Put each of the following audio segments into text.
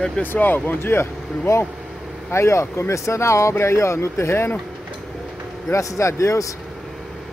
E aí pessoal, bom dia, tudo bom? Aí ó, começando a obra aí ó, no terreno, graças a Deus,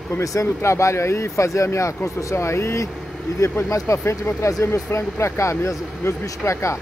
começando o trabalho aí, fazer a minha construção aí e depois mais pra frente eu vou trazer meus frangos pra cá, meus, meus bichos pra cá.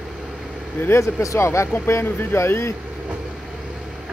Beleza pessoal? Vai acompanhando o vídeo aí,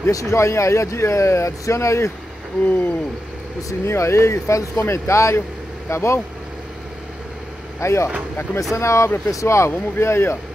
deixa o joinha aí, é, adiciona aí o, o sininho aí, faz os comentários, tá bom? Aí ó, tá começando a obra pessoal, vamos ver aí ó.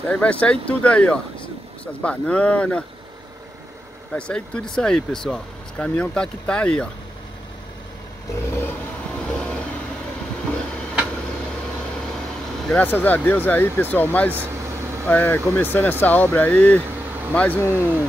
Isso aí vai sair tudo aí, ó. Essas bananas. Vai sair tudo isso aí, pessoal. Os caminhão tá que tá aí, ó. Graças a Deus aí, pessoal, mais é, começando essa obra aí, mais um,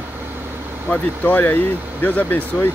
uma vitória aí. Deus abençoe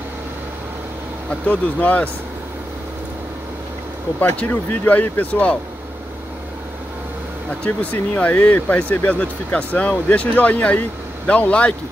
a todos nós. Compartilhe o vídeo aí, pessoal. Ativa o sininho aí para receber as notificações. Deixa um joinha aí, dá um like.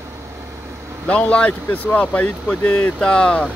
Dá um like, pessoal, para a gente poder estar... Tá,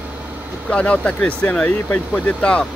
o canal tá crescendo aí, para a gente poder estar... Tá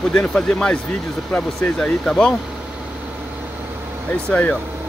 podendo fazer mais vídeos para vocês aí, tá bom? É isso aí, ó.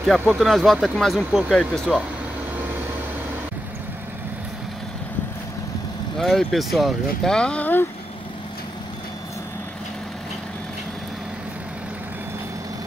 Daqui a pouco nós voltamos com mais um pouco aí, pessoal. Aí, pessoal, já tá...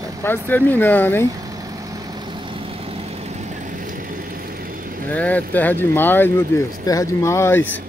Tá quase terminando, hein? É, terra demais, meu Deus, terra demais.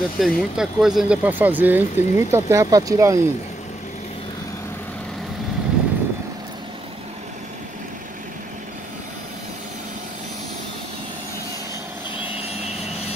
Ainda tem muita coisa ainda para fazer, hein? Tem muita terra para tirar ainda.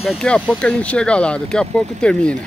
Daqui a pouco a gente chega lá, daqui a pouco termina.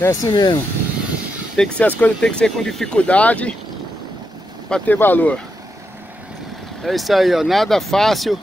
É assim mesmo. Tem que ser as coisas tem que ser com dificuldade para ter valor. É isso aí, ó. Nada fácil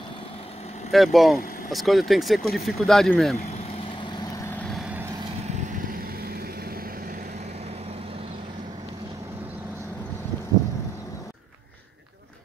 é bom. As coisas tem que ser com dificuldade mesmo.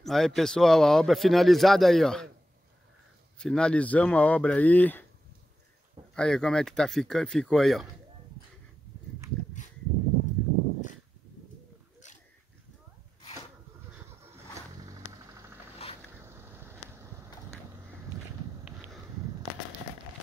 Aí pessoal, a obra finalizada aí, ó. Finalizamos a obra aí. Aí como é que tá ficando, ficou aí, ó.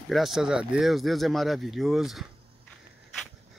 Graças a Deus, Deus é maravilhoso.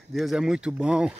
Deus é muito bom.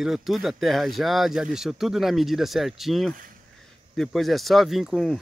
Tirou tudo a terra já, já deixou tudo na medida certinho. Depois é só vir com,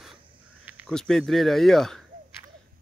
com os pedreiros aí, ó.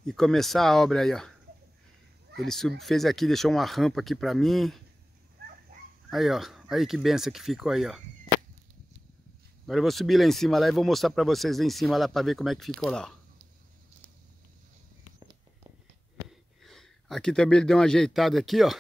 E começar a obra aí, ó. Ele sub, fez aqui, deixou uma rampa aqui pra mim. Aí, ó. Aí que benção que ficou aí, ó. Agora eu vou subir lá em cima lá e vou mostrar pra vocês lá em cima lá pra ver como é que ficou lá, ó. Aqui também ele deu uma ajeitada aqui, ó.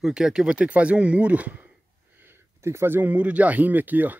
Porque aqui eu vou ter que fazer um muro. Tem que fazer um muro de arrime aqui, ó.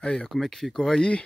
Aí, ó, como é que ficou aí.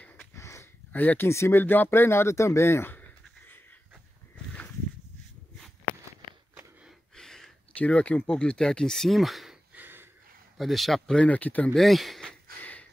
Aí aqui em cima ele deu uma preinada também, ó. Tirou aqui um pouco de terra aqui em cima. Para deixar plano aqui também.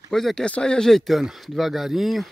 Depois aqui é só ir ajeitando devagarinho.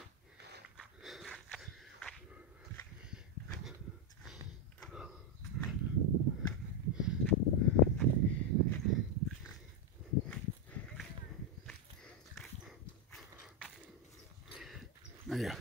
Aí, ó.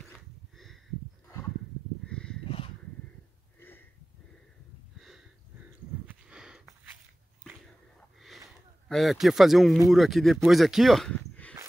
Aí aqui fazer um muro aqui depois aqui, ó.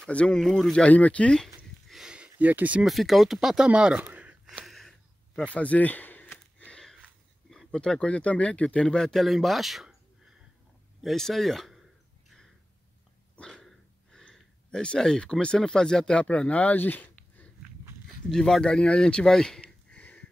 Fazer um muro de arrimo aqui. E aqui em cima fica outro patamar, ó. Pra fazer outra coisa também aqui, o terreno vai até lá embaixo. E é isso aí, ó. É isso aí, começando a fazer a terraplanagem. Devagarinho aí a gente vai,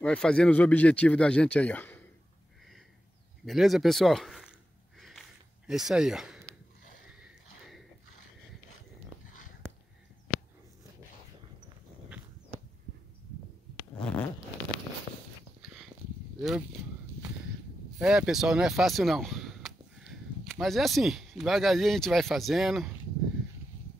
vai fazendo os objetivos da gente aí, ó. Beleza, pessoal? É isso aí, ó. Eu... É, pessoal, não é fácil não. Mas é assim, devagarinho a gente vai fazendo.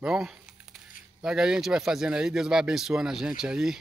Bom, devagarinho a gente vai fazendo aí, Deus vai abençoando a gente aí.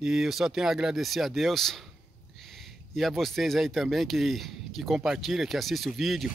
E eu só tenho a agradecer a Deus e a vocês aí também que, que compartilham, que assistem o vídeo,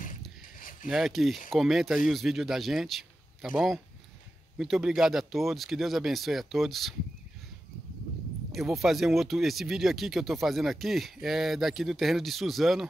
né, que comenta aí os vídeos da gente, tá bom? Muito obrigado a todos, que Deus abençoe a todos. Eu vou fazer um outro, esse vídeo aqui que eu estou fazendo aqui é daqui do terreno de Suzano,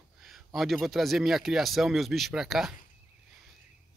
onde eu vou trazer minha criação, meus bichos para cá.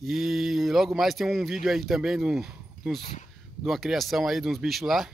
E logo mais tem um vídeo aí também de, um, de uma criação aí de uns bichos lá,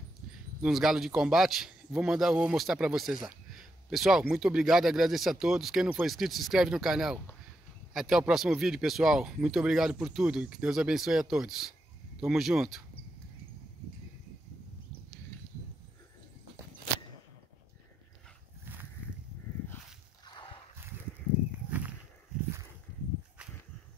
de uns galos de combate. Vou mandar, vou mostrar para vocês lá. Pessoal, muito obrigado, agradeço a todos. Quem não for inscrito, se inscreve no canal. Até o próximo vídeo, pessoal. Muito obrigado por tudo. Que Deus abençoe a todos. Tamo junto.